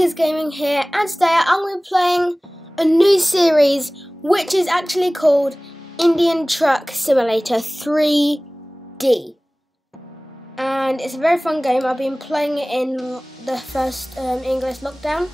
Gaming here, and today I'm going to be playing a new series which is actually called Indian Truck Simulator 3D. And it's a very fun game. I've been playing it in the first um, English lockdown.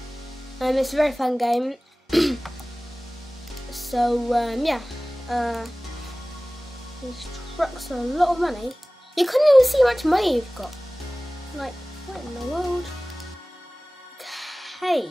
Um, it's a very fun game. so, um, yeah. Uh, these trucks are a lot of money. You couldn't even see how much money you've got. Like, what in the world? Okay.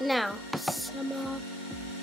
Now, summer,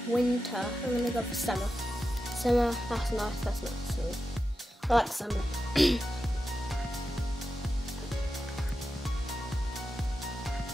winter. I'm gonna go for summer. Summer, that's nice, that's nice. I like summer.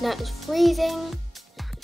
now it's freezing.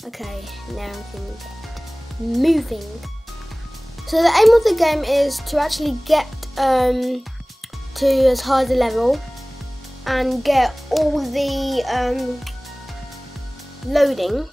Okay, now I can get moving. So the aim of the game is to actually get um, to as high as a level and get all the um, loading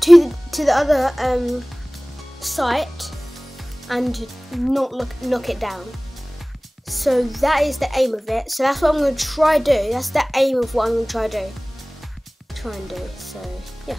to the, to the other um, site and not look, knock it down. So that is the aim of it. So that's what I'm going to try do. That's the aim of what I'm going to try do. Try and do. So yeah.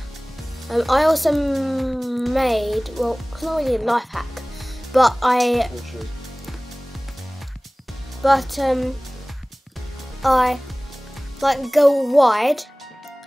Um, I also made well, it's not really a life hack, but I. But um, I like go wide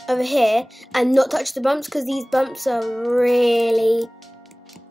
over here and not touch the bumps because these bumps are really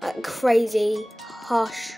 like crazy harsh.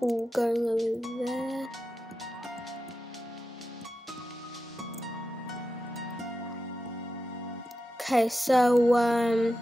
All going over there. Okay, so um,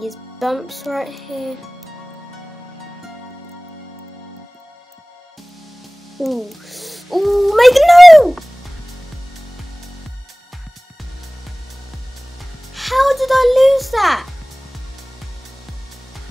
these bumps right here. Ooh, I lose that?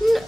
No,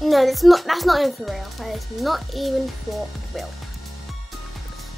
no, that's not. That's not even for real. That is not even for real.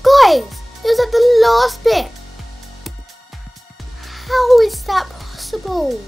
Guys, it was at the last bit. How is that possible?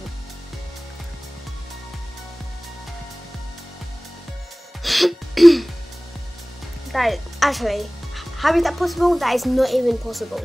that is, actually, how is that possible? That is not even possible.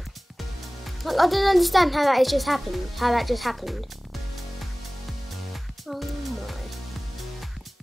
I don't understand how that just happened. How that just happened.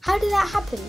How did that happen?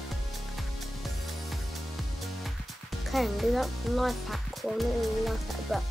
Okay, I'm gonna do that life hack. Well, not really life hack, but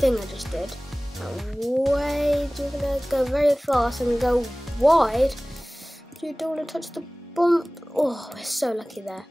thing I just did. Way, you're gonna go very fast and go wide. You don't want to touch the bump. Oh, we're so lucky there.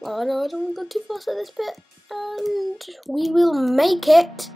Oh no, I don't want to go too fast at this bit. And we will make it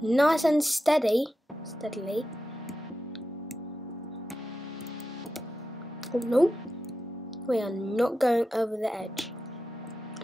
nice and steady, steadily. Oh no, we are not going over the edge.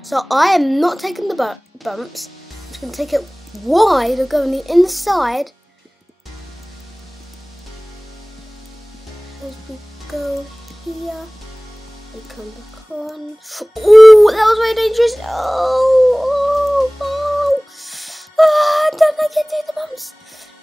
So I am not taking the bumps. I'm just going to take it wide or go on the inside. As we go here, we come back on. Oh, that was very dangerous. Oh, oh, oh. Ah, don't I get through the bumps.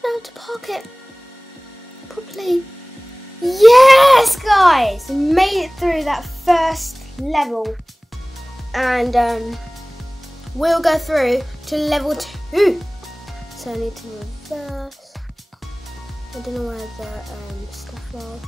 Now to park it properly. Yes, guys! Through that first level. And um, we'll go through to level two. So I need to reverse. I don't know where the um, stuff are.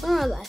Where are they?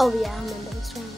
Oh yeah, I remember this round.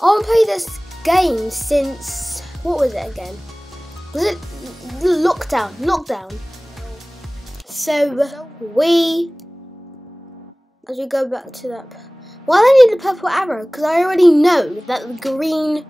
I haven't played this game since what was it again? It lockdown? Lockdown. So we, as we go back to that, why do I need the purple arrow? Because I already know that the green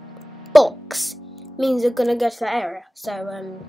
box means we're gonna go to that area. So um,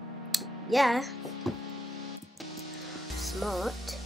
yeah, smart.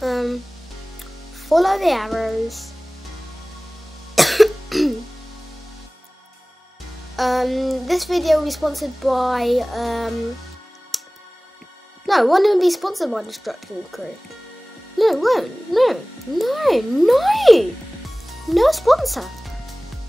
Um, follow the arrows. Um, this video will be sponsored by, um, no, won't even be sponsored by Destruction Crew. No, it won't. No, no, no, no sponsor.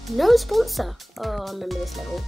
No sponsor. Oh, I remember this level.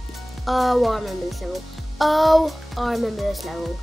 Oh, I remember this level. Oh, I remember this level.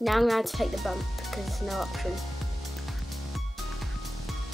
Now I'm going to have to take the bump because there's no option.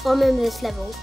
I remember this level.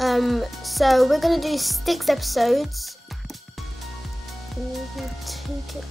Um, so we're gonna do six episodes. Take it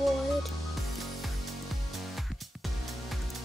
wide.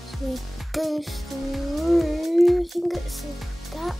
So we go through. I think it's that.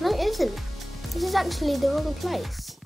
No, it isn't. This is actually the wrong place.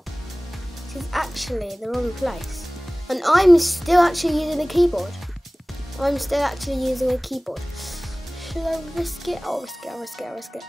This is actually the wrong place. And I'm still actually using a keyboard. I'm still actually using a keyboard. Should I risk it? I'll risk it, risk it, risk it.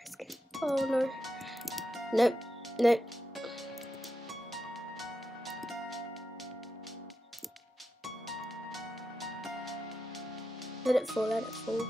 Risk it. Oh no. Nope, nope. Let it fall, let it fall.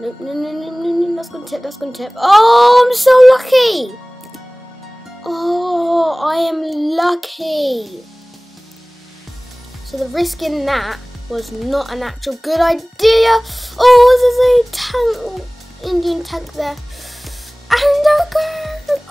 No, no, no, no, no, no, that's gonna tip, that's gonna tip. Oh, I'm so lucky! Oh, I am lucky. So the risk in that was not an actual good idea. Oh, there's a tank, Indian tank there. And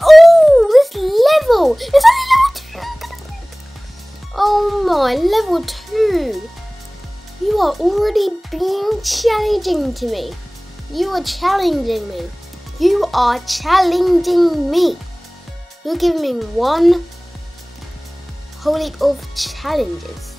oh, this level, it's only level two. Oh my, level two. You are already being challenging to me. You are challenging me. You are challenging me. You're giving me one whole heap of challenges.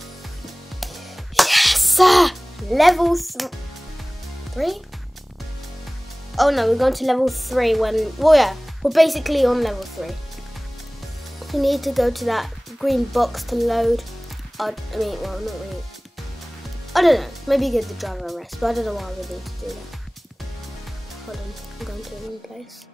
Yes! Level th three? Oh no, we're going to level three when, well yeah, we're basically on level three. We need to go to that green box to load. I mean, well, not really. I don't know, maybe give the driver a rest, but I don't know why we need to do that. Hold on, I'm going to a new place.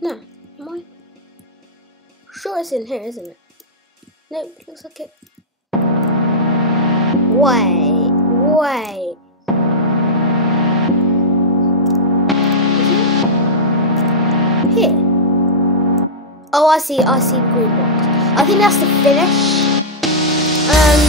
No, am I? Sure it's in here, isn't it? Nope, looks like it. Wait, wait. Here. Oh, I see, I see green box. I think that's the finish. Um,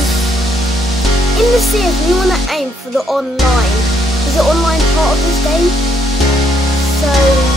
in the series, we want to aim for the online. Is the online part of this game? So,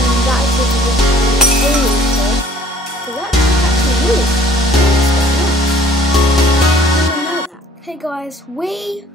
Hey guys, we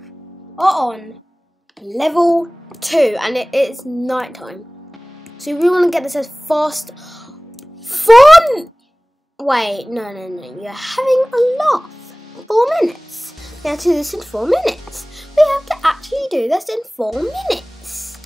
are on level 2 and it is night time. So we want to get this as fast. Fun! Wait, no, no, no. You're having a laugh. Four minutes. We have to do this in four minutes. We have to actually do this in four minutes.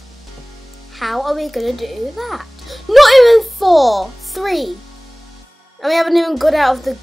How are we to do that? Not even four. Three. And we haven't even got out of the,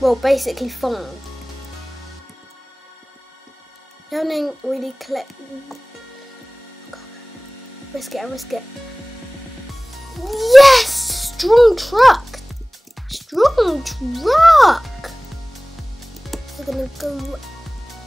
well, basically farm. Haven't really collect. Risk it, risk it. Yes! Strong truck! Strong truck! We're gonna go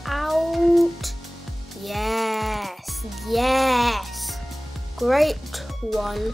out. Yes, yes. Great one.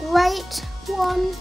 Great one.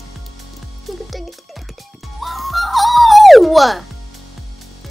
Whoa!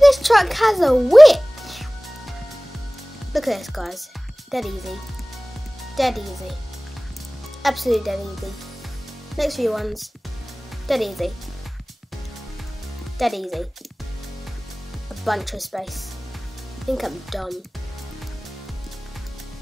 This truck has a whip. Look at this, guys. Dead easy. Dead easy. Absolutely dead easy. Next few ones. Dead easy. Dead easy. A bunch of space. I think I'm done.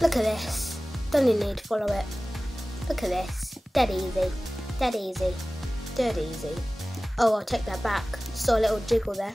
Look at this. Don't even need to follow it. Look at this. Dead easy. Dead easy. Dead easy. Oh, I'll take that back. Saw a little jiggle there.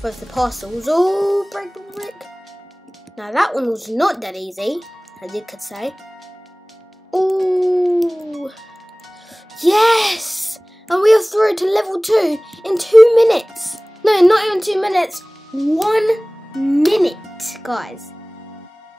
Both the parcels. Oh, break the brick. Now that one was not that easy, as you could say. Ooh. Yes! And we are through to level two in two minutes. No, not even two minutes. One minute, guys.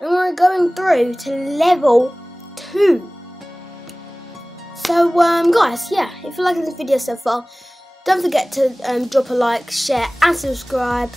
And we're going through to level two. So, um, guys, yeah, if you're liking this video so far, don't forget to um, drop a like, share, and subscribe.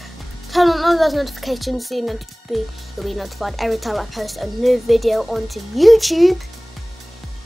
Turn on all those notifications so you be, you'll be notified every time I post a new video onto YouTube.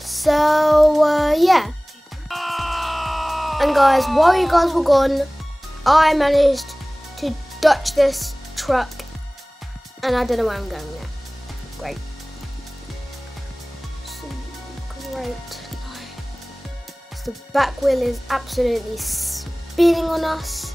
So, uh, yeah. And guys, while you guys were gone, I managed to dodge this truck. And I don't know where I'm going now. Great. So great. The back wheel is absolutely spinning on us.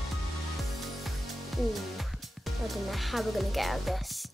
Ooh, I don't know how we're going to get out of this.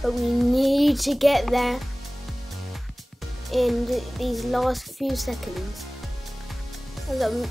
But we need to get there in these last few seconds.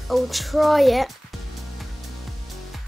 I'll try it.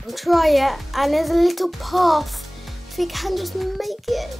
I'll try it. And there's a little path. If we can just make it.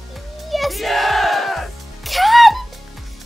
Yes! Yes! Can!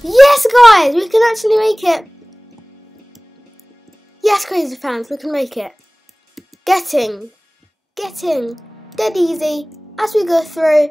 Yes, guys! We can actually make it. Yes, crazy fans, we can make it. Getting. Getting. Dead easy. As we go through.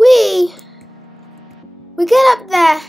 We. We get up there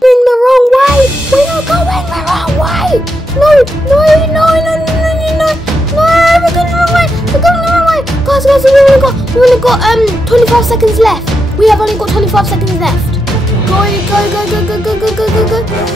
going the wrong way. We are going the wrong way. No, no, no, no, no, no, no, no. No, we're going the wrong way. We're going the wrong way. Guys, guys, we only got, we only got um 25 seconds left. We have only got 25 seconds left. Go, go, go, go, go, go, go, go, go, go.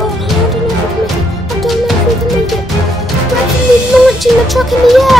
Oh, I don't know if we can make it. I don't know if we can make it. We're actually launching the truck in the air.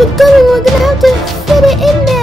We're going, we're to have to fit it in there.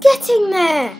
getting there.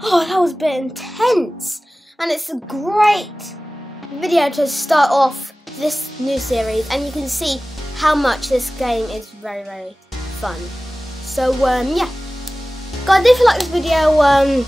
Oh, that was a bit intense. And it's a great video to start off this new series. And you can see how much this game is very, very fun. So, um, yeah. Guys, if you like this video, um,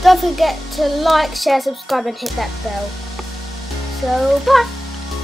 don't forget to like, share, subscribe, and hit that bell. So, bye.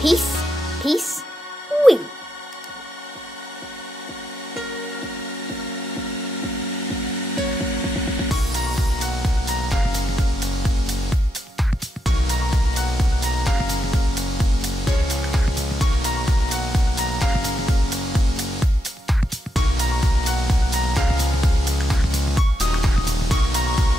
Peace. Peace. We.